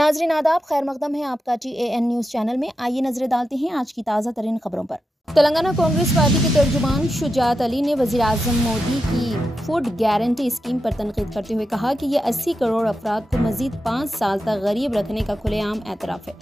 नाजरीन आदाब, खैर मकदम है आपका T A N news channel में। आइए नज़रें डालते हैं आज की ताज़ा तरीन खबरों पर। तेलंगाना कांग्रेस पार्टी के तर्जुमान शुजात अली ने वजी अजम मोदी की फ़ूड गारंटी स्कीम पर तनकीद करते हुए कहा कि ये अस्सी करोड़ अफराद को मजीद पाँच साल तक गरीब रखने का खुलेआम एतराफ़ है।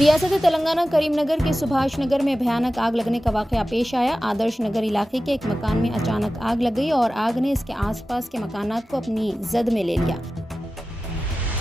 रियासत तेलंगाना करीमनगर के सुभाष नगर में भयानक आग लगने का वाक़ पेश आया। आदर्श नगर इलाके के एक मकान में अचानक आग लग गई और आग ने इसके आसपास के मकानात को अपनी जद में ले लिया।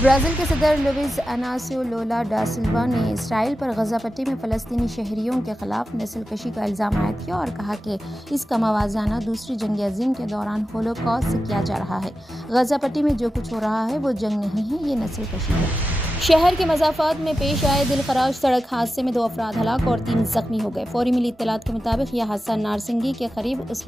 ब्राज़ील के सदर लुइस अनासियो लोला डासिल्वा ने इसराइल पर गजा पट्टी में फ़लस्तनी शहरीों के खिलाफ नस्ल कशी का इल्ज़ाम आयद किया और कहा कि इसका मवाजाना दूसरी जंग अजीम के दौरान होलोकॉस्ट से किया जा रहा है। गजा पट्टी में जो कुछ हो रहा है, वो जंग नहीं है, ये नस्ल कशी है। शहर के मजाफात में पेश आए दिल खराज सड़क हादसे में दो अफराद हलाक और तीन जख्मी हो गए। फौरी मिली इतलात के मुताबिक यह हादसा नारसिंगी के करीब उस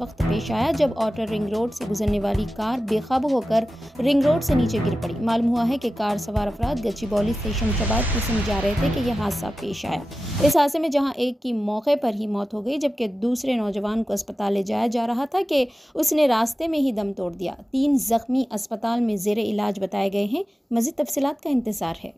वक्त पेश आया जब ऑटर रिंग रोड से गुजरने वाली कार बेकाबू होकर रिंग रोड से नीचे गिर पड़ी। मालूम हुआ है कि कार सवार अफराद गच्चीबौली से शमशाबाद की समझ जा रहे थे कि यह हादसा पेश आया। इस हादसे में जहाँ एक की मौके पर ही मौत हो गई, जबकि दूसरे नौजवान को अस्पताल ले जाया जा रहा था कि उसने रास्ते में ही दम तोड़ दिया। तीन जख्मी अस्पताल में जेर इलाज बताए गए हैं। मजीद तफसीत का इंतज़ार है।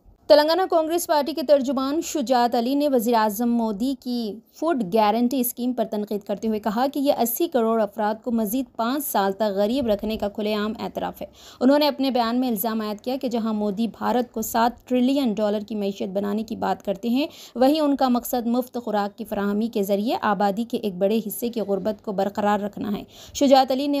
तेलंगाना कांग्रेस पार्टी के तर्जुमान शुजात अली ने वजी अजम मोदी की फ़ूड गारंटी स्कीम पर तनकीद करते हुए कहा कि यह अस्सी करोड़ अफराद को मजीद पाँच साल तक गरीब रखने का खुलेआम एतराफ़ है। उन्होंने अपने बयान में इल्ज़ाम आयद किया कि जहाँ मोदी भारत को सात ट्रिलियन डॉलर की मीशत बनाने की बात करते हैं, वहीं उनका मकसद मुफ़्त खुराक की फराहमी के ज़रिए आबादी के एक बड़े हिस्से की गुर्बत को बरकरार रखना है। शुजात अली ने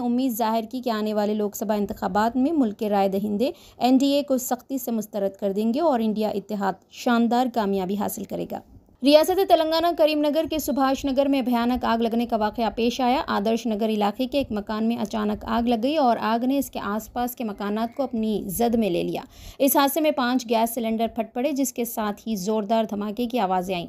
उम्मीद ज़ाहिर की कि आने वाले लोकसभा इंतबात में मुल्क के राय दहिंदे एन डी ए को सख्ती से मुस्तरद कर देंगे और इंडिया इतिहाद शानदार कामयाबी हासिल करेगा। रियासत तेलंगाना करीमनगर के सुभाष नगर में भयानक आग लगने का वाक़ पेश आया। आदर्श नगर इलाके के एक मकान में अचानक आग लग गई और आग ने इसके आसपास के मकानात को अपनी जद में ले लिया। इस हादसे में पाँच गैस सिलेंडर फट पड़े, जिसके साथ ही ज़ोरदार धमाके की आवाज़ें आईं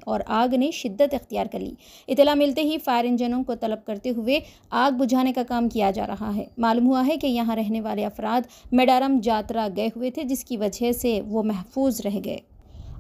और आग ने शिद्दत अख्तियार कर ली। इतला मिलते ही फायर इंजनों को तलब करते हुए आग बुझाने का काम किया जा रहा है। मालूम हुआ है कि यहाँ रहने वाले अफराद मेडारम जात्रा गए हुए थे, जिसकी वजह से वो महफूज रह गए।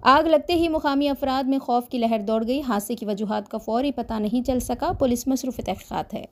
आग लगते ही मुकामी अफराद में खौफ की लहर दौड़ गई। हादसे की वजूहत का फौरी पता नहीं चल सका। पुलिस मसरूफ़ तहक़ात है।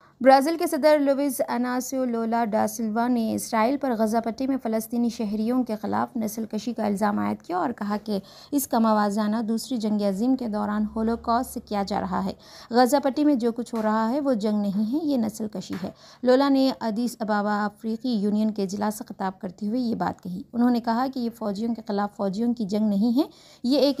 ब्राज़ील के सदर लुइस अनासियो लोला डासिल्वा ने इसराइल पर गजा पट्टी में फ़लस्तनी शहरीों के खिलाफ नस्ल कशी का इल्ज़ाम आयद किया और कहा कि इसका मवाजाना दूसरी जंग अजीम के दौरान होलोकॉस्ट से किया जा रहा है। गजा पट्टी में जो कुछ हो रहा है, वो जंग नहीं है, ये नस्ल कशी है। लोला ने अदीस अबाबा अफ्रीकी यूनियन के अजलास से खिताब करते हुए ये बात कही। उन्होंने कहा कि ये फ़ौजियों के ख़िलाफ़ फ़ौजियों की जंग नहीं है, ये एक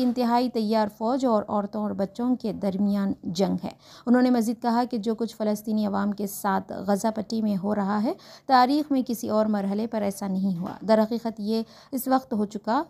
इंतहाई तैयार फ़ौज और औरतों और बच्चों के दरमियान जंग है। उन्होंने मज़ीद कहा कि जो कुछ फ़लस्तनी अवाम के साथ गज़ा पट्टी में हो रहा है। तारीख़ में किसी और मरहले पर ऐसा नहीं हुआ। दरहकीकत ये इस वक्त हो चुका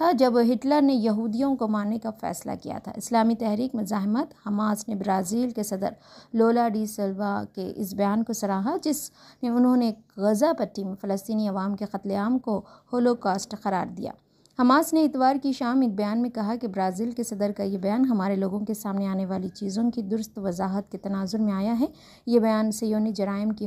था जब हिटलर ने यहूदियों को मारने का फ़ैसला किया था। इस्लामी तहरीक मजामत हमास ने ब्राज़ील के सदर लोला डी सल्वा के इस बयान को सराहा, जिसने उन्होंने गज़ा पट्टी में फ़लस्तनी अवाम के कत्लेआम को होलोकास्ट करार दिया। हमास ने इतवार की शाम एक बयान में कहा कि ब्राज़ील के सदर का ये बयान हमारे लोगों के सामने आने वाली चीज़ों की दुरुस्त वजाहत के तनाजुर में आया है। ये बयान सयोनी जराइम की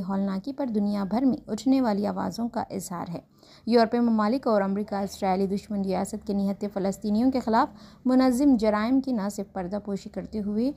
हौलनाकी पर दुनिया भर में उठने वाली आवाज़ों का इजहार है। यूरोपीय ममालिक और अमरीका इसराइली दुश्मन रियासत के निहत्ते फ़लस्तियों के ख़िलाफ़ मुनज़म जराइम की न सिर्फ़ पर्दापोशी करते हुए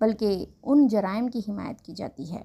बल्कि उन जराइम की हिमायत की जाती है।